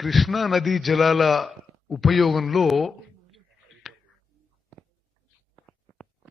కృష్ణా నదీ జలాల ఉపయోగంలో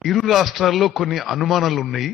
ఇరు రాష్ట్రాల్లో కొన్ని అనుమానాలు ఉన్నాయి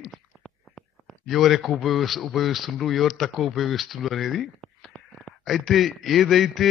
ఎవరు ఎక్కువ ఉపయోగిస్తు ఉపయోగిస్తుండ్రు ఎవరు తక్కువ ఉపయోగిస్తుండ్రు అనేది. అయితే ఏదైతే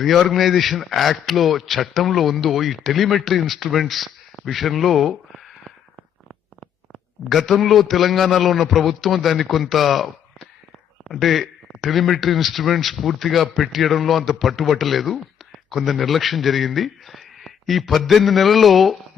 రీఆర్గనైజేషన్ యాక్ట్లో చట్టంలో ఉందో ఈ టెలిమెట్రీ ఇన్స్ట్రుమెంట్స్ విషయంలో గతంలో తెలంగాణలో ఉన్న ప్రభుత్వం దాన్ని కొంత అంటే టెలిమెట్రీ ఇన్స్ట్రుమెంట్స్ పూర్తిగా పెట్టియడంలో అంత పట్టుబట్టలేదు. కొంత నిర్లక్ష్యం జరిగింది. ఈ పద్దెనిమిది నెలల్లో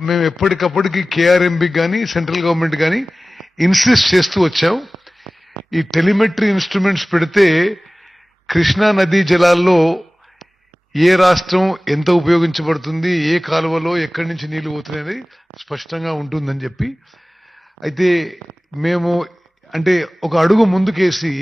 మేము ఎప్పటికప్పటికి కేఆర్ఎంబి కానీ సెంట్రల్ గవర్నమెంట్ కానీ ఇన్సిస్ట్ చేస్తూ వచ్చాం. ఈ టెలిమెట్రీ ఇన్స్ట్రుమెంట్స్ పెడితే కృష్ణా నదీ జలాల్లో ఏ రాష్ట్రం ఎంత ఉపయోగించబడుతుంది ఏ కాలువలో ఎక్కడి నుంచి నీళ్ళు పోతున్నాయి స్పష్టంగా ఉంటుందని చెప్పి. అయితే మేము అంటే ఒక అడుగు ముందుకేసి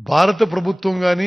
భారత ప్రభుత్వం కానీ